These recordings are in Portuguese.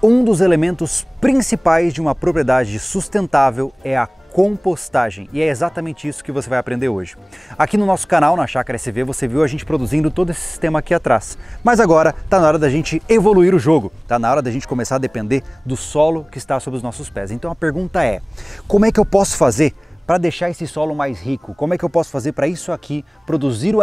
Um dos elementos principais de uma propriedade sustentável é a compostagem e é exatamente isso que você vai aprender hoje. Aqui no nosso canal, na Chácara SV, você viu a gente produzindo todo esse sistema aqui atrás. Mas agora está na hora da gente evoluir o jogo, está na hora da gente começar a depender do solo que está sob os nossos pés. Então a pergunta é, como é que eu posso fazer para deixar esse solo mais rico? Como é que eu posso fazer para isso aqui produzir o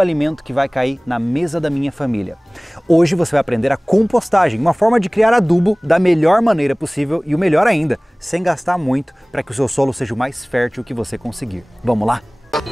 alimento que vai cair na mesa da minha família? Hoje você vai aprender a compostagem, uma forma de criar adubo da melhor maneira possível e o melhor ainda, sem gastar muito para que o seu solo seja o mais fértil que você conseguir. Vamos lá?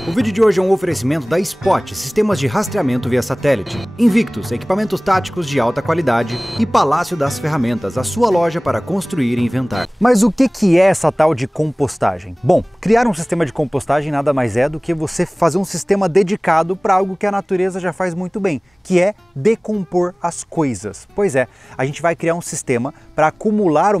O vídeo de hoje é um oferecimento da Spot, sistemas de rastreamento via satélite, Invictus, equipamentos táticos de alta qualidade e Palácio das Ferramentas, a sua loja para construir e inventar. Mas o que que é essa tal de compostagem? Bom, criar um sistema de compostagem nada mais é do que você fazer um sistema dedicado para algo que a natureza já faz muito bem, que é decompor as coisas. Pois é, a gente vai criar um sistema para acumular o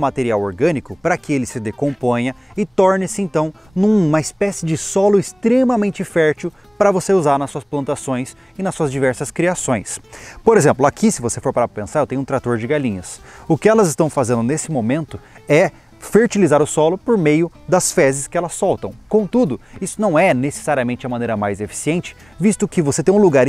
material orgânico para que ele se decomponha e torne-se então numa espécie de solo extremamente fértil para você usar nas suas plantações e nas suas diversas criações. Por exemplo, aqui se você for para pensar, eu tenho um trator de galinhas. O que elas estão fazendo nesse momento é fertilizar o solo por meio das fezes que elas soltam. Contudo, isso não é necessariamente a maneira mais eficiente, visto que você tem um lugar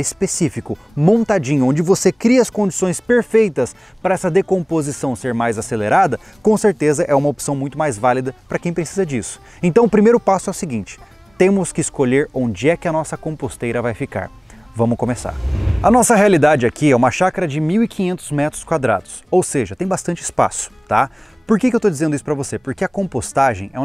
específico, montadinho, onde você cria as condições perfeitas para essa decomposição ser mais acelerada, com certeza é uma opção muito mais válida para quem precisa disso. Então o primeiro passo é o seguinte, temos que escolher onde é que a nossa composteira vai ficar. Vamos começar. A nossa realidade aqui é uma chácara de 1.500 metros quadrados, ou seja, tem bastante espaço, tá? Por que, que eu estou dizendo isso para você? Porque a compostagem é um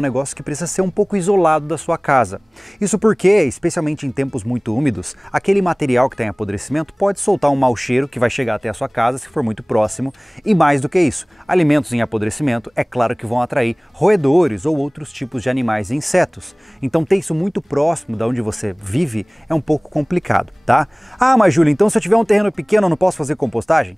negócio que precisa ser um pouco isolado da sua casa. Isso porque, especialmente em tempos muito úmidos, aquele material que tem apodrecimento pode soltar um mau cheiro que vai chegar até a sua casa se for muito próximo. E mais do que isso, alimentos em apodrecimento é claro que vão atrair roedores ou outros tipos de animais e insetos. Então ter isso muito próximo da onde você vive é um pouco complicado, tá? Ah, mas Júlio, então se eu tiver um terreno pequeno eu não posso fazer compostagem?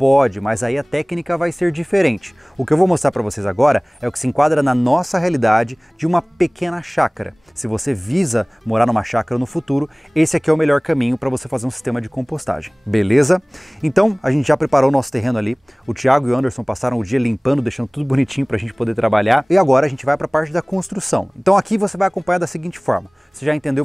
Pode, mas aí a técnica vai ser diferente. O que eu vou mostrar para vocês agora é o que se enquadra na nossa realidade de uma pequena chácara. Se você visa morar numa chácara no futuro, esse aqui é o melhor caminho para você fazer um sistema de compostagem, beleza? Então, a gente já preparou o nosso terreno ali, o Thiago e o Anderson passaram o dia limpando, deixando tudo bonitinho para a gente poder trabalhar, e agora a gente vai para a parte da construção. Então aqui você vai acompanhar da seguinte forma, você já entendeu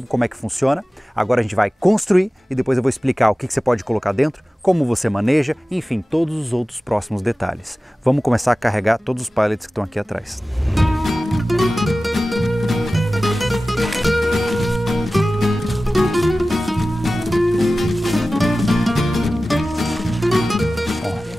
como é que funciona, agora a gente vai construir e depois eu vou explicar o que, que você pode colocar dentro, como você maneja, enfim, todos os outros próximos detalhes. Vamos começar a carregar todos os pallets que estão aqui atrás.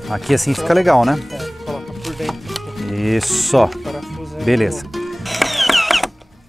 Ó, aqui assim fica legal, né? É. Isso. É Beleza.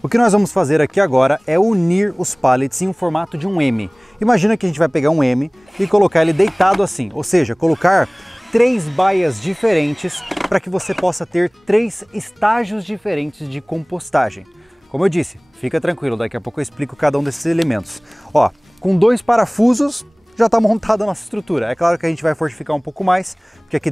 O que nós vamos fazer aqui agora é unir os pallets em um formato de um M. Imagina que a gente vai pegar um M e colocar ele deitado assim, ou seja, colocar três baias diferentes para que você possa ter três estágios diferentes de compostagem. Como eu disse, fica tranquilo, daqui a pouco eu explico cada um desses elementos. Ó, com dois parafusos já está montada a nossa estrutura. É claro que a gente vai fortificar um pouco mais, porque aqui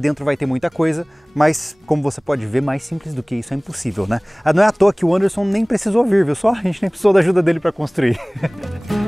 dentro vai ter muita coisa, mas como você pode ver, mais simples do que isso é impossível, né? Ah, Não é à toa que o Anderson nem precisou vir, viu? Só a gente nem precisou da ajuda dele para construir.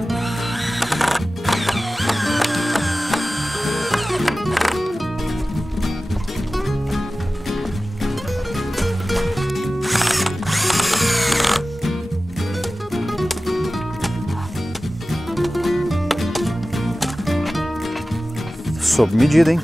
Sob medida, hein?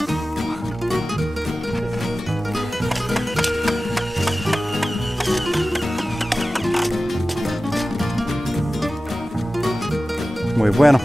Muy bueno.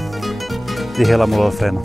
Dije la mula de freno.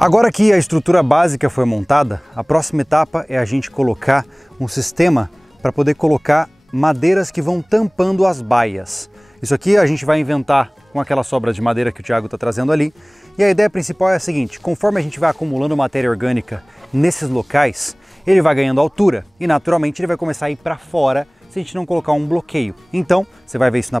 Agora que a estrutura básica foi montada, a próxima etapa é a gente colocar um sistema para poder colocar madeiras que vão tampando as baias. Isso aqui a gente vai inventar com aquela sobra de madeira que o Thiago está trazendo ali. E a ideia principal é a seguinte, conforme a gente vai acumulando matéria orgânica nesses locais, ele vai ganhando altura e naturalmente ele vai começar a ir para fora se a gente não colocar um bloqueio. Então, você vai ver isso na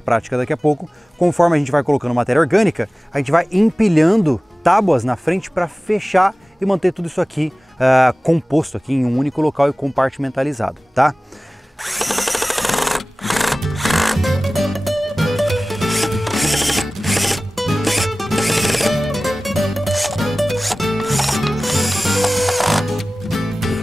prática daqui a pouco, conforme a gente vai colocando matéria orgânica, a gente vai empilhando tábuas na frente para fechar e manter tudo isso aqui ah, composto aqui em um único local e compartimentalizado, tá?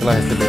Lá receber.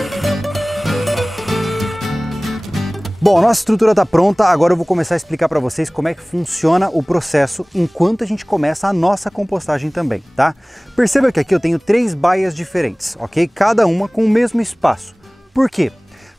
Bom, nossa estrutura está pronta, agora eu vou começar a explicar para vocês como é que funciona o processo enquanto a gente começa a nossa compostagem também, tá? Perceba que aqui eu tenho três baias diferentes, ok? Cada uma com o mesmo espaço. Por quê?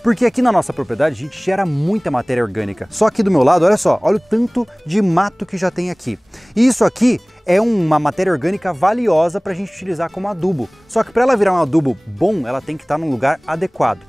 Porque aqui na nossa propriedade a gente gera muita matéria orgânica. Só aqui do meu lado, olha só, olha o tanto de mato que já tem aqui. E isso aqui é uma matéria orgânica valiosa para a gente utilizar como adubo. Só que para ela virar um adubo bom, ela tem que estar num lugar adequado.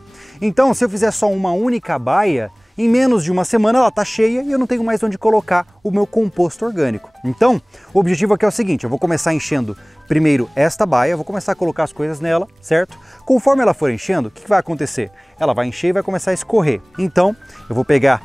Então, se eu fizer só uma única baia, em menos de uma semana ela está cheia e eu não tenho mais onde colocar o meu composto orgânico. Então, o objetivo aqui é o seguinte, eu vou começar enchendo primeiro esta baia, vou começar a colocar as coisas nela, certo? Conforme ela for enchendo, o que vai acontecer? Ela vai encher e vai começar a escorrer. Então, eu vou pegar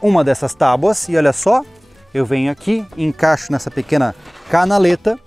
uma dessas tábuas e olha só, eu venho aqui, encaixo nessa pequena canaleta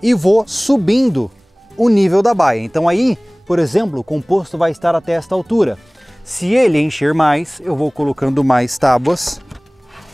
e vou subindo o nível da baia. Então aí, por exemplo, o composto vai estar até esta altura. Se ele encher mais, eu vou colocando mais tábuas.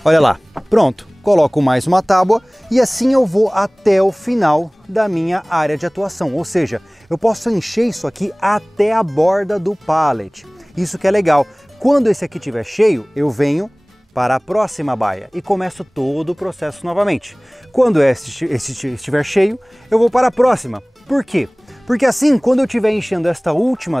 Olha lá, pronto. Coloco mais uma tábua e assim eu vou até o final da minha área de atuação. Ou seja, eu posso encher isso aqui até a borda do pallet. Isso que é legal. Quando esse aqui estiver cheio, eu venho para a próxima baia e começo todo o processo novamente. Quando esse, esse estiver cheio, eu vou para a próxima. Por quê? Porque assim, quando eu estiver enchendo esta última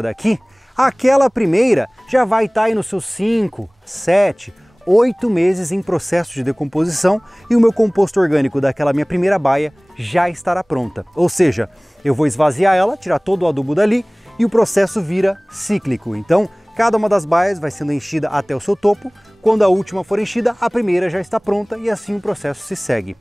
daqui, aquela primeira já vai estar aí nos seus 5, 7, 8 meses em processo de decomposição e o meu composto orgânico daquela minha primeira baia já estará pronta. Ou seja, eu vou esvaziar ela, tirar todo o adubo dali e o processo vira cíclico. Então, cada uma das baias vai sendo enchida até o seu topo. Quando a última for enchida, a primeira já está pronta e assim o processo se segue.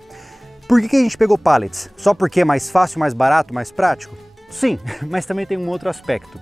Por que, que a gente pegou pallets? Só porque é mais fácil, mais barato, mais prático? Sim, mas também tem um outro aspecto.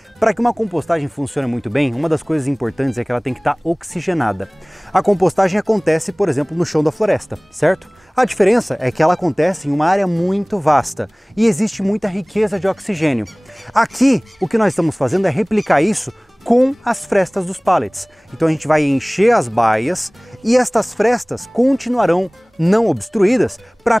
Para que uma compostagem funcione muito bem, uma das coisas importantes é que ela tem que estar tá oxigenada. A compostagem acontece, por exemplo, no chão da floresta, certo? A diferença é que ela acontece em uma área muito vasta e existe muita riqueza de oxigênio. Aqui, o que nós estamos fazendo é replicar isso com as frestas dos pallets. Então a gente vai encher as baias e estas frestas continuarão não obstruídas para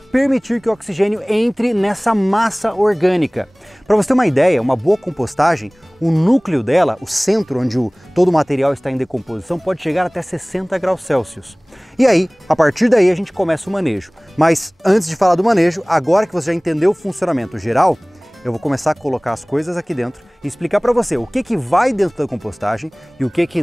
permitir que o oxigênio entre nessa massa orgânica. Para você ter uma ideia, uma boa compostagem, o núcleo dela, o centro onde o, todo o material está em decomposição, pode chegar até 60 graus Celsius. E aí, a partir daí a gente começa o manejo. Mas antes de falar do manejo, agora que você já entendeu o funcionamento geral, eu vou começar a colocar as coisas aqui dentro e explicar para você o que, que vai dentro da compostagem e o que, que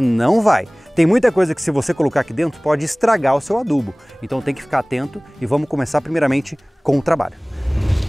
não vai. Tem muita coisa que se você colocar aqui dentro pode estragar o seu adubo, então tem que ficar atento e vamos começar primeiramente com o trabalho.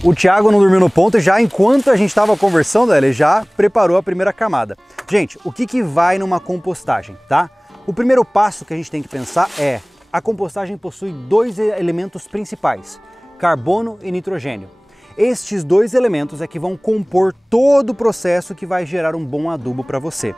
O Thiago não dormiu no ponto já enquanto a gente estava conversando, ele já preparou a primeira camada. Gente, o que, que vai numa compostagem, tá? O primeiro passo que a gente tem que pensar é a compostagem possui dois elementos principais, carbono e nitrogênio. Estes dois elementos é que vão compor todo o processo que vai gerar um bom adubo para você.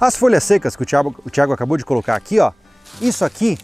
As folhas secas que o Thiago, o Thiago acabou de colocar aqui, ó, isso aqui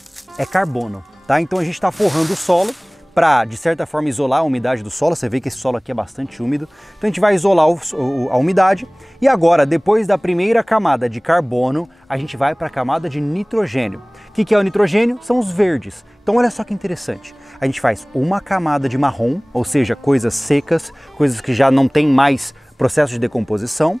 é carbono, tá? Então a gente está forrando o solo para, de certa forma, isolar a umidade do solo. Você vê que esse solo aqui é bastante úmido. Então a gente vai isolar o, a umidade. E agora, depois da primeira camada de carbono, a gente vai para a camada de nitrogênio. O que, que é o nitrogênio? São os verdes. Então olha só que interessante. A gente faz uma camada de marrom, ou seja, coisas secas, coisas que já não tem mais processo de decomposição.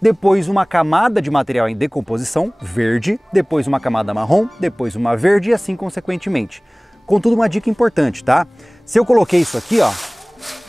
Depois uma camada de material em decomposição, verde, depois uma camada marrom, depois uma verde e assim consequentemente. Contudo, uma dica importante, tá? Se eu coloquei isso aqui, ó,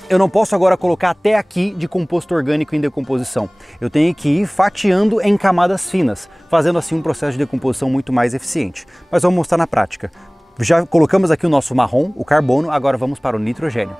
eu não posso agora colocar até aqui de composto orgânico em decomposição. Eu tenho que ir fatiando em camadas finas, fazendo assim um processo de decomposição muito mais eficiente. Mas vamos mostrar na prática. Já colocamos aqui o nosso marrom, o carbono, agora vamos para o nitrogênio.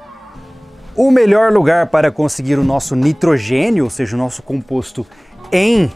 O melhor lugar para conseguir o nosso nitrogênio, ou seja, o nosso composto em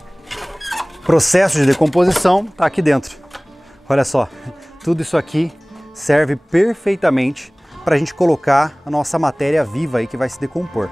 processo de decomposição, está aqui dentro. Olha só, tudo isso aqui serve perfeitamente para a gente colocar a nossa matéria viva aí que vai se decompor.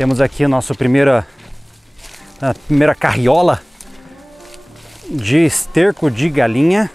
Temos aqui a nossa primeira, a primeira carriola de esterco de galinha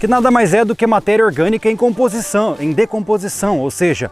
que nada mais é do que matéria orgânica em composição, em decomposição, ou seja,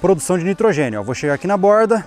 produção de nitrogênio. Ó, vou chegar aqui na borda,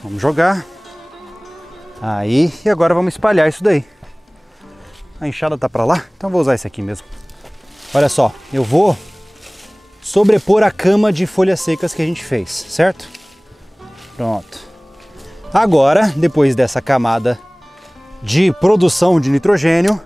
vamos jogar, aí, e agora vamos espalhar isso daí. A enxada tá para lá, então vou usar esse aqui mesmo. Olha só, eu vou sobrepor a cama de folhas secas que a gente fez, certo? Pronto. Agora, depois dessa camada de produção de nitrogênio,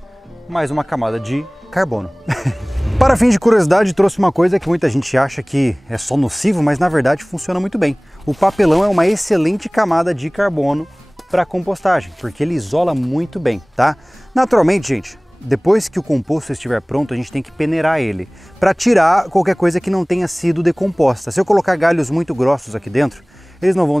mais uma camada de carbono. Para fins de curiosidade, trouxe uma coisa que muita gente acha que é só nocivo, mas na verdade funciona muito bem. O papelão é uma excelente camada de carbono para compostagem, porque ele isola muito bem, tá? Naturalmente, gente, depois que o composto estiver pronto, a gente tem que peneirar ele para tirar qualquer coisa que não tenha sido decomposta. Se eu colocar galhos muito grossos aqui dentro, eles não vão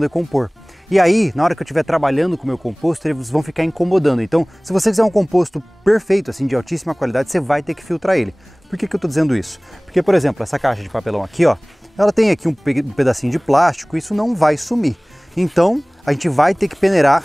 decompor. E aí, na hora que eu estiver trabalhando com o meu composto, eles vão ficar incomodando. Então, se você quiser um composto perfeito, assim, de altíssima qualidade, você vai ter que filtrar ele. Por que, que eu estou dizendo isso? Porque, por exemplo, essa caixa de papelão aqui, ó, ela tem aqui um pedacinho de plástico, isso não vai sumir. Então, a gente vai ter que peneirar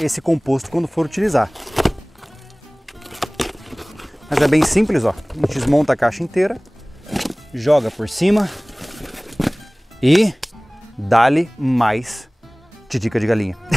esse composto quando for utilizar. Mas é bem simples, ó. A gente desmonta a caixa inteira, joga por cima e dá-lhe mais titica de galinha.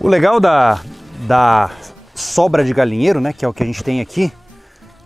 o legal da, da sobra de galinheiro, né, que é o que a gente tem aqui,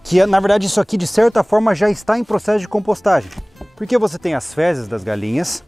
que na verdade isso aqui de certa forma já está em processo de compostagem, porque você tem as fezes das galinhas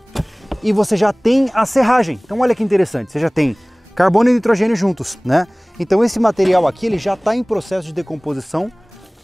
e você já tem a serragem. Então olha que interessante, você já tem carbono e nitrogênio juntos, né? Então esse material aqui ele já está em processo de decomposição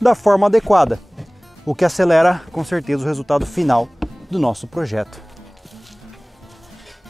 da forma adequada, o que acelera com certeza o resultado final do nosso projeto.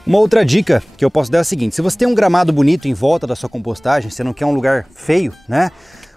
Uma outra dica que eu posso dar é a seguinte: se você tem um gramado bonito em volta da sua compostagem, você não quer um lugar feio, né?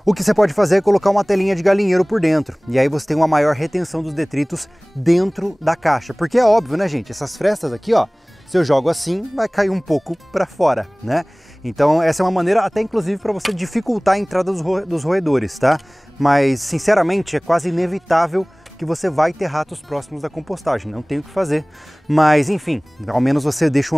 O que você pode fazer é colocar uma telinha de galinheiro por dentro. E aí você tem uma maior retenção dos detritos dentro da caixa. Porque é óbvio, né, gente? Essas frestas aqui, ó, se eu jogo assim, vai cair um pouco para fora, né? Então essa é uma maneira até inclusive para você dificultar a entrada dos, ro dos roedores, tá? Mas sinceramente é quase inevitável que você vai ter ratos próximos da compostagem, não tem o que fazer. Mas enfim, ao menos você deixa um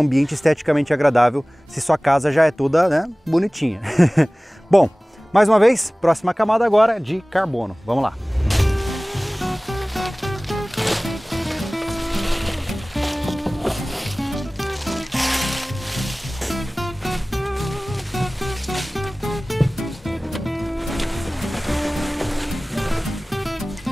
ambiente esteticamente agradável se sua casa já é toda né, bonitinha. Bom, mais uma vez, próxima camada agora de carbono. Vamos lá.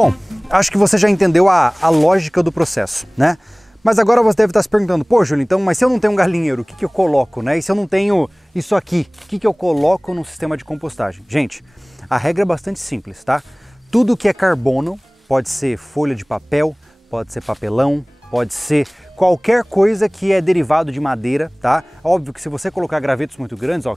Bom, acho que você já entendeu a, a lógica do processo, né? Mas agora você deve estar se perguntando, pô, Júlio, então, mas se eu não tenho um galinheiro, o que, que eu coloco, né? E se eu não tenho isso aqui, o que, que eu coloco no sistema de compostagem? Gente, a regra é bastante simples, tá? Tudo que é carbono, pode ser folha de papel, pode ser papelão, pode ser qualquer coisa que é derivado de madeira, tá? Óbvio que se você colocar gravetos muito grandes, ó, o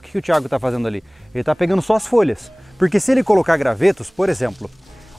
que, que o Thiago está fazendo ali? Ele está pegando só as folhas, porque se ele colocar gravetos, por exemplo,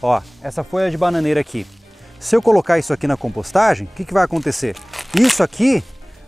Ó, essa folha de bananeira aqui. Se eu colocar isso aqui na compostagem, o que, que vai acontecer? Isso aqui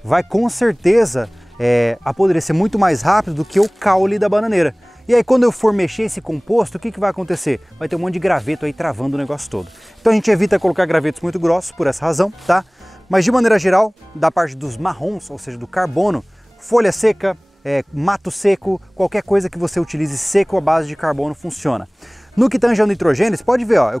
vai com certeza é, apodrecer muito mais rápido do que o caule da bananeira. E aí quando eu for mexer esse composto, o que, que vai acontecer? Vai ter um monte de graveto aí travando o negócio todo. Então a gente evita colocar gravetos muito grossos por essa razão, tá? Mas de maneira geral, da parte dos marrons, ou seja, do carbono, folha seca, é, mato seco, qualquer coisa que você utilize seco à base de carbono funciona. No que tange ao nitrogênio, você pode ver, ó, eu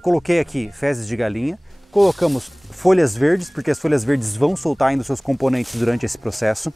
coloquei aqui fezes de galinha, colocamos folhas verdes, porque as folhas verdes vão soltar ainda seus componentes durante esse processo,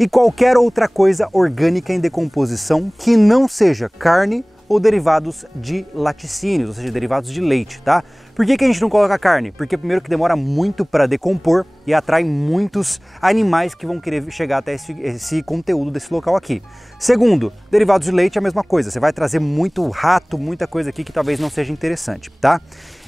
e qualquer outra coisa orgânica em decomposição que não seja carne ou derivados de laticínios, ou seja, derivados de leite, tá? Por que, que a gente não coloca carne? Porque primeiro que demora muito para decompor e atrai muitos animais que vão querer chegar até esse, esse, conteúdo desse local aqui. Segundo, derivados de leite é a mesma coisa, você vai trazer muito rato, muita coisa aqui que talvez não seja interessante, tá?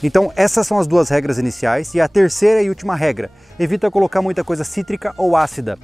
Então essas são as duas regras iniciais e a terceira e última regra, evita colocar muita coisa cítrica ou ácida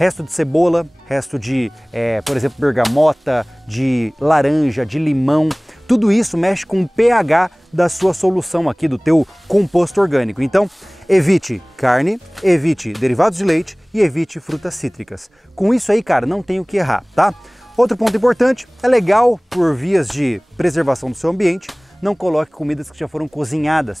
resto de cebola, resto de, é, por exemplo, bergamota, de laranja, de limão, tudo isso mexe com o pH da sua solução aqui, do teu composto orgânico. Então, evite carne, evite derivados de leite e evite frutas cítricas. Com isso aí, cara, não tem o que errar, tá? Outro ponto importante, é legal por vias de preservação do seu ambiente, não coloque comidas que já foram cozinhadas,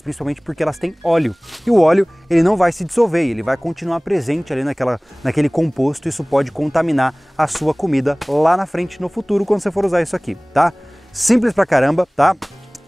principalmente porque elas têm óleo. E o óleo ele não vai se dissolver, ele vai continuar presente ali naquela, naquele composto. Isso pode contaminar a sua comida lá na frente, no futuro, quando você for usar isso aqui, tá? Simples pra caramba, tá?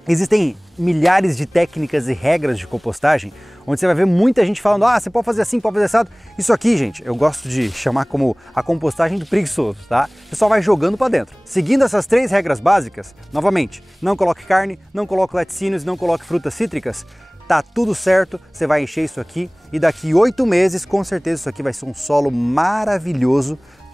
Existem milhares de técnicas e regras de compostagem, onde você vai ver muita gente falando, ah, você pode fazer assim, pode fazer assado. Isso aqui, gente, eu gosto de chamar como a compostagem do preguiçoso, tá? Você só vai jogando para dentro. Seguindo essas três regras básicas, novamente, não coloque carne, não coloque laticínios, não coloque frutas cítricas, tá tudo certo, você vai encher isso aqui e daqui oito meses, com certeza, isso aqui vai ser um solo maravilhoso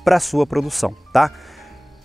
para sua produção, tá?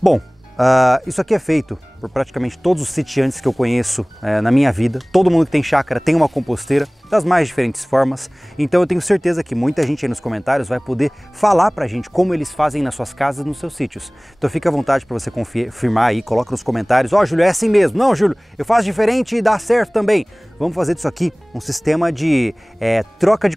Bom, Uh, isso aqui é feito por praticamente todos os sitiantes que eu conheço uh, na minha vida. Todo mundo que tem chácara tem uma composteira das mais diferentes formas. Então eu tenho certeza que muita gente aí nos comentários vai poder falar pra gente como eles fazem nas suas casas, nos seus sítios. Então fica à vontade para você confirmar aí, coloca nos comentários. Ó, oh, Júlio, é assim mesmo. Não, Júlio, eu faço diferente e dá certo também. Vamos fazer disso aqui um sistema de é, troca de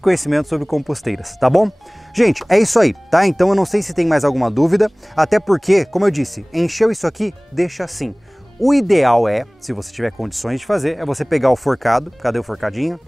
conhecimento sobre composteiras, tá bom? Gente, é isso aí, tá? Então eu não sei se tem mais alguma dúvida, até porque, como eu disse, encheu isso aqui, deixa assim. O ideal é, se você tiver condições de fazer, é você pegar o forcado, cadê o forcadinho?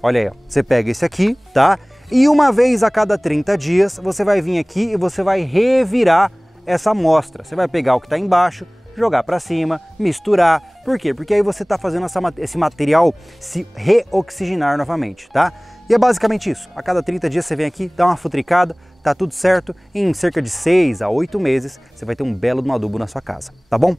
Olha aí, ó. você pega esse aqui, tá? E uma vez a cada 30 dias, você vai vir aqui e você vai revirar essa amostra. Você vai pegar o que está embaixo, jogar para cima, misturar. Por quê? Porque aí você está fazendo essa, esse material se reoxigenar novamente, tá? E é basicamente isso. A cada 30 dias você vem aqui, dá uma futricada, tá tudo certo. Em cerca de 6 a 8 meses você vai ter um belo de um adubo na sua casa, tá bom?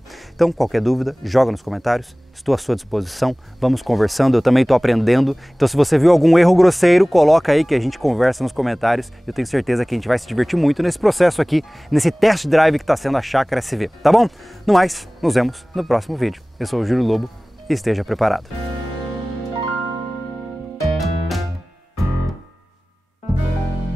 Então, qualquer dúvida, joga nos comentários. Estou à sua disposição. Vamos conversando. Eu também estou aprendendo. Então, se você viu algum erro grosseiro, coloca aí que a gente conversa nos comentários. Eu tenho certeza que a gente vai se divertir muito nesse processo aqui, nesse test drive que está sendo a Chácara SV, tá bom? No mais, nos vemos no próximo vídeo. Eu sou o Júlio Lobo e esteja preparado.